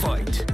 Fight.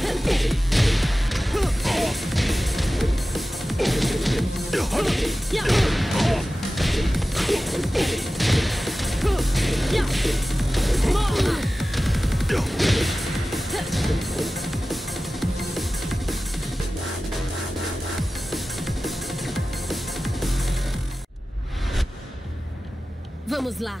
Vamos lá.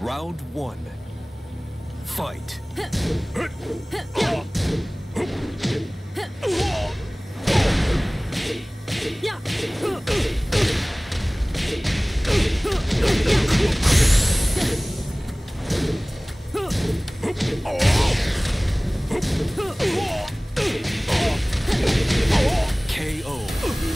Round 1.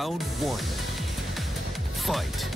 Round one. Fight.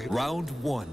Round one.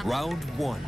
Round one.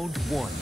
Round one.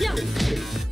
Yeah.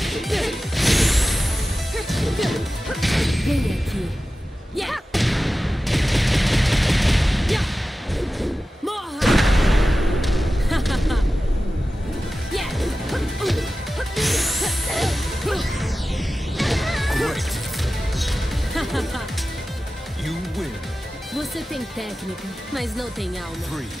Não tem alma. Three.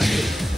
Ready!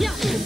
Yeah!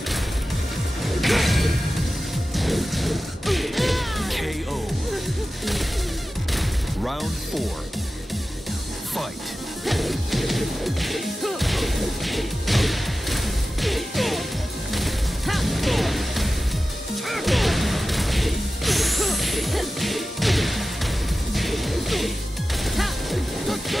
KO.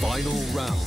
Final round.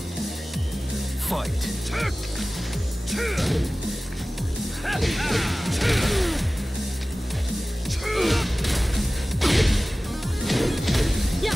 Fight. 야!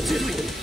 doing?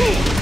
KO.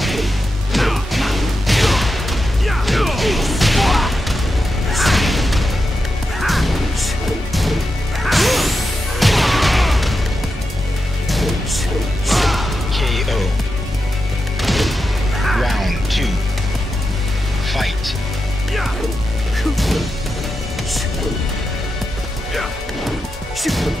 Yeah. Shoot!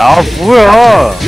아 뭐야?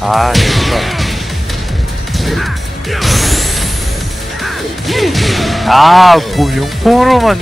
아 진짜. 아뭐 용포로만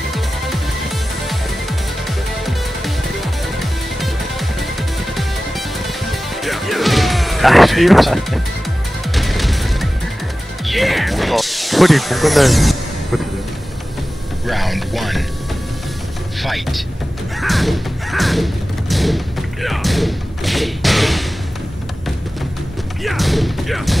Yeah.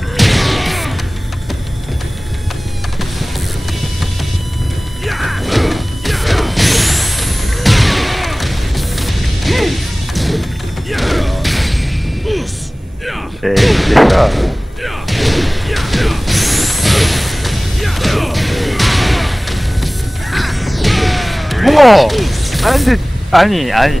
아니, 근데, 아니, 아니.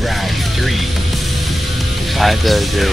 Round three. 아, 저, 이제.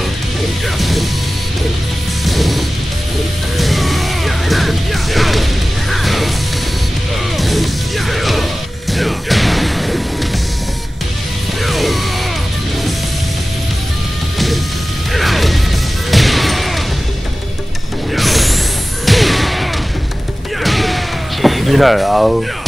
미랄, 아우.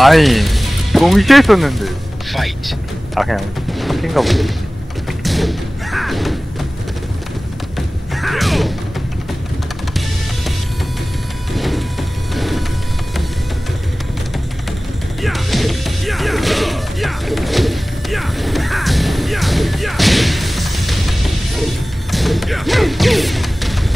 아니, 동시에. Fight. 아, 그냥, 바뀐가 보네.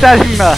짜증나.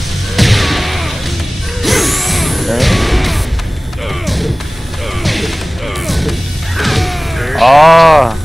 아,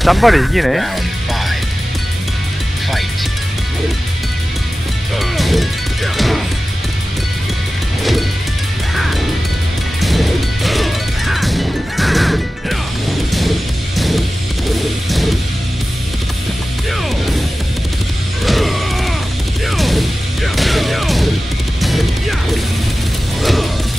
짬발이 이기네.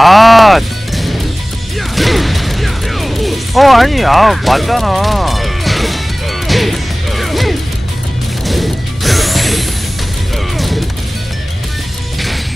아, 어, 아니, 아, 맞잖아.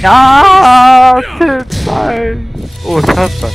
야, 제발. 오, 찾았다.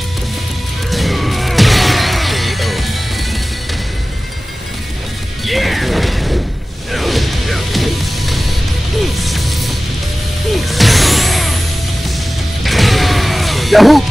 야호!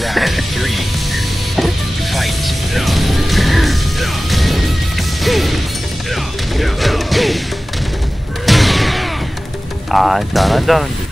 Round three. Fight. 아, 진짜 안 한다는데.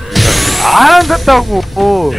안 한다고!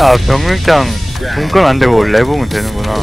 아, 병력장 분권 안 되고 레붕은 되는구나.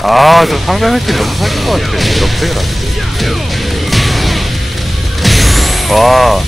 아, 저 상대 매치 너무 사긴 것 같아. 넉백이라. 와.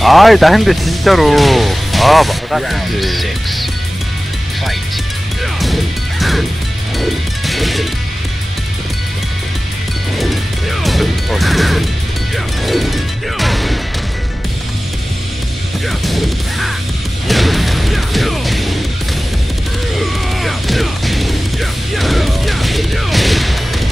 아이, 나 근데 진짜로. 아, 맞았지.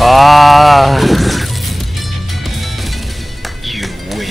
Ah. You win.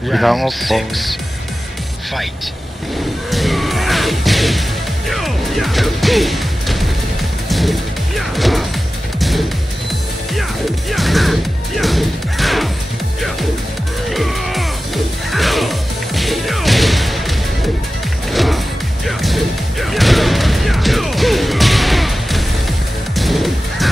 You know.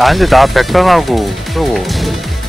아 근데 나 백단하고 저거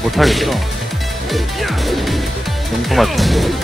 못하겠어. 용수 맞추는 거.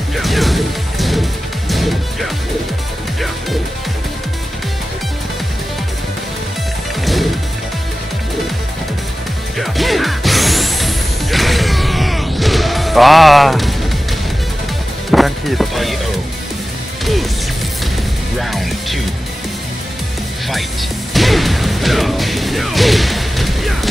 아,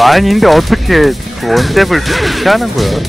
아닌데 어떻게 그 원잽을 피하는 거야?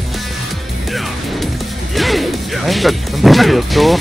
아니 그니까 존나 였죠.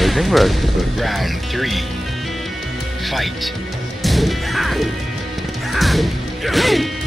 왜된 거야 지금 Round three. Fight.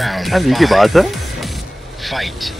아 아니 이게. 맞아? Fight.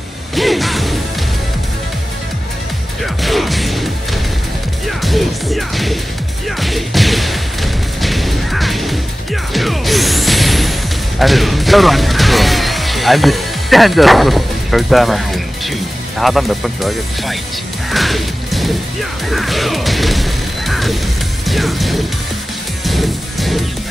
아니 진짜로 앉았어 아니 근데 진짜 앉았어 절대 안 two. 하단 몇번 줘야겠다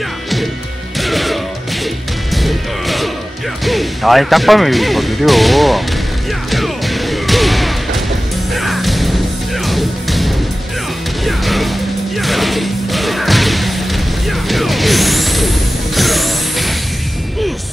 Yeah! 아니 딱밤이 더 느려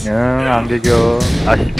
응, 안 개겨. 아씨.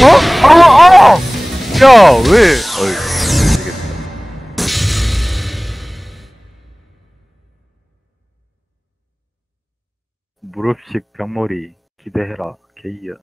어? 어? 어? 야, 왜? 어이, 무릎식 병머리 기대해라, 게이야.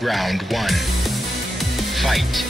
Round one. Fight.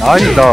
아니다.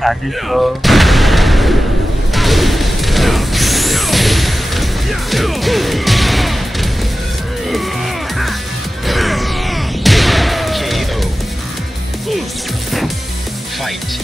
아니죠.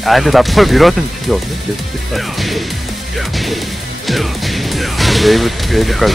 아 근데 나 펄 밀어준 적이 없는데 웨이브 웨이브 깔자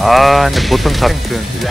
아 근데 보통 다 쓰는데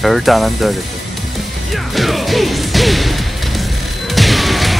절대 안 앉아야겠다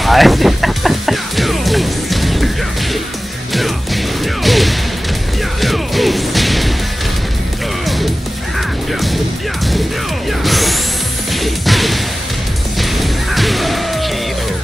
아이 KO.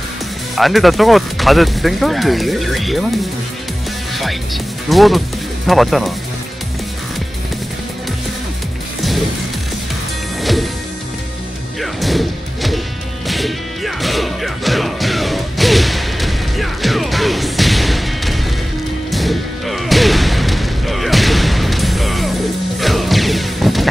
아 근데 나 저거 가드 땡겼는데 왜? 왜 맞는. 누워도 다 맞잖아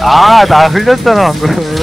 아, 나 흘렸잖아, 방금.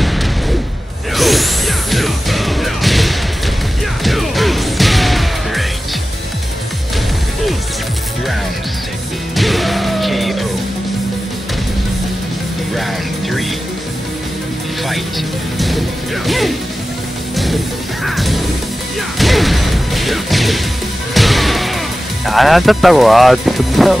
안 앉았다고, 아, 존나.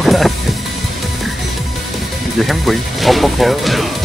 이게 행보임? 어퍼컷.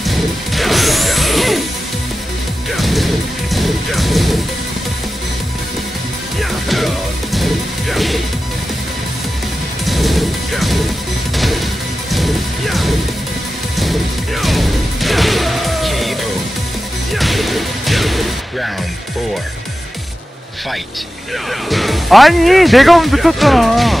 아니, 내가 먼저 쳤잖아. 아,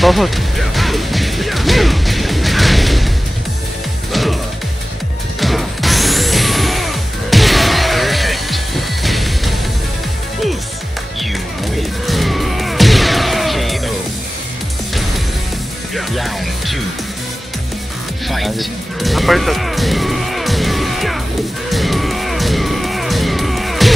써서.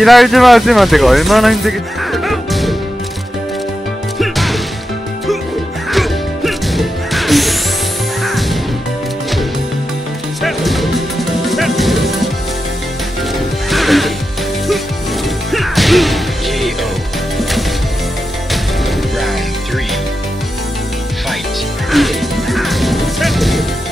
아이, 일하지 마지만 내가 얼마나 힘들겠.